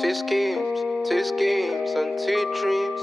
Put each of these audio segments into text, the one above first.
Two schemes, two schemes, and two dreams.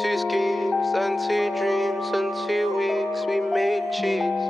Two schemes and two dreams. And two weeks we made cheese.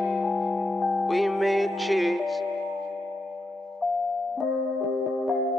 We made cheese.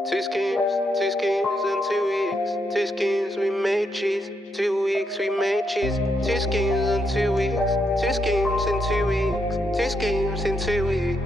Two schemes, two schemes, and two weeks. Two schemes we made cheese. Two weeks we made cheese. Two schemes and two weeks. Two schemes in two weeks. Two schemes in two weeks.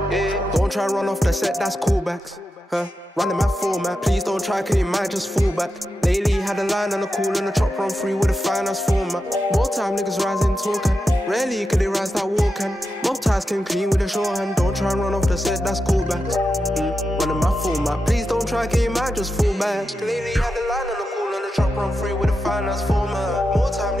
Yeah. Don't try run off the set, that's callbacks. Huh? Running my format, please don't try, cause you might just fall back. Lately had a line on the call and the chop run free with a finance format. More time niggas rising talking. Rarely could they rise that walking. Mob ties came clean with a shorthand. Don't try and run off the set, that's callbacks. Mm. Running my format, please don't try, cause you might just fall back. Lately had a line on the call and the chop run free with a finance format. More time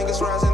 niggas rising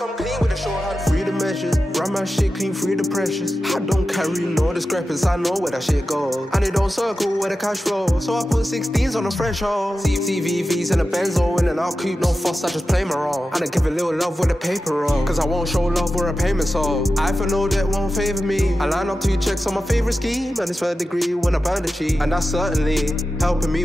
come clean with a shorthand. Free the measures, run my shit clean, free the pressures. I don't carry no discrepancy, I know where that shit goes. And it don't circle where the cash flows. So I put 16s on the threshold. CVVs and a benzo in and out coupe, no fuss, I just play my role. And I give a little love with a paper roll. Cause I won't show love where a payment so. I for no debt won't favor me. I line up two checks on my favorite scheme, and it's third degree when I burn the cheat. And that's certainly helping me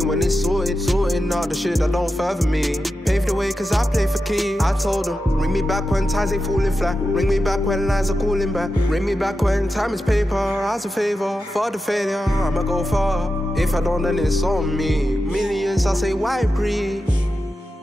when it's sorted, sorting out the shit that don't further me. Pave the way cause I play for key. I told them, ring me back when ties ain't falling flat. Ring me back when lines are calling back. Ring me back when time is paper. As a favor for the failure, I'ma go far. If I don't, then it's on me. Millions, I say, why breathe?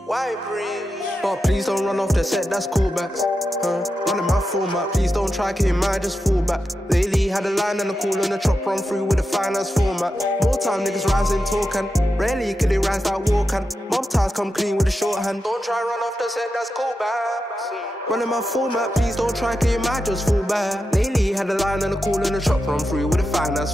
Why breathe? But please don't run off the set, that's callbacks. Huh? Running my format, please don't try, cause you just fall back. Lately had a line and a call and a chop run through with a finance format. More time niggas rising talking. Rarely could they rise that walk and mob ties come clean with a shorthand. Don't try run off the set, that's callbacks. Running my format, please don't try, you might just fall back. Lately had a line and a call and a chop run through with a finance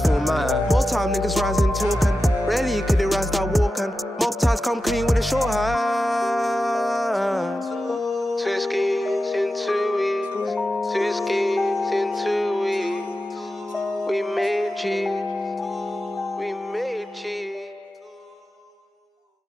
format. More time niggas rising talking. Rarely could they rise that walking. mob ties come clean with a shorthand. Two